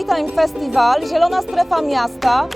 Freetime Festival, Zielona Strefa Miasta.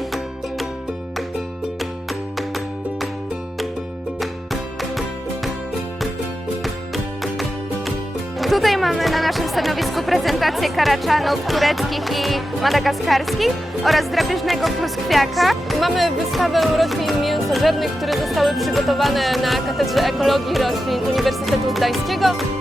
Tutaj mamy na naszym stanowisku prezentację karaczanów tureckich i madagaskarskich oraz drapieżnego pluskwiaka. Mamy wystawę roślin mięsożernych, które zostały przygotowane na Katedrze Ekologii Roślin Uniwersytetu Gdańskiego.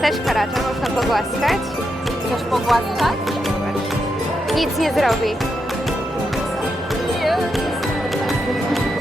Też karacza, można pogłaskać. Chcesz pogłaskać? Nic nie zrobi.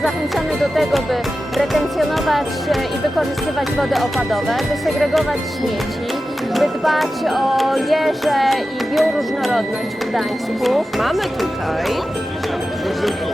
Zachęcamy do tego, by retencjonować i wykorzystywać wody opadowe, by segregować śmieci, by dbać o jeże i bioróżnorodność w Gdańsku. Mamy tutaj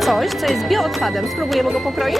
coś, co jest bioodpadem. Spróbujemy go pokroić?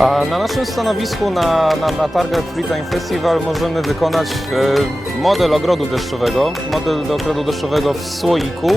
A na naszym stanowisku na, na, na targach Freetime Festival możemy wykonać e, model ogrodu deszczowego, model do ogrodu deszczowego w słoiku.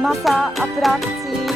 Masa atrakcji,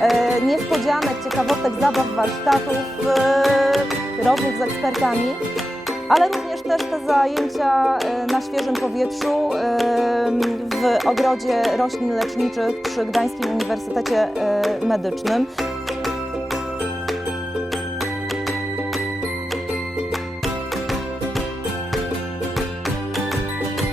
e, niespodzianek, ciekawostek, zabaw, warsztatów, e, rozmów z ekspertami, ale również też te zajęcia e, na świeżym powietrzu w ogrodzie roślin leczniczych przy Gdańskim Uniwersytecie e, Medycznym.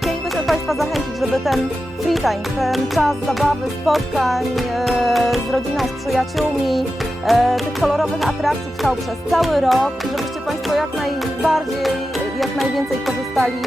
Chcielibyśmy Państwa zachęcić, żeby ten free time, ten czas zabawy, spotkań e, z rodziną, z przyjaciółmi, e, tych kolorowych atrakcji trwał przez cały rok żebyście Państwo jak najbardziej, jak najwięcej korzystali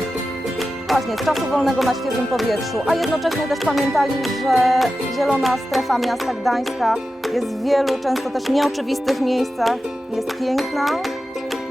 właśnie z czasu wolnego na świeżym powietrzu, a jednocześnie też pamiętali, że zielona strefa miasta Gdańska jest w wielu, często też nieoczywistych miejscach, jest piękna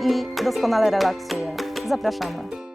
i doskonale relaksuje. Zapraszamy.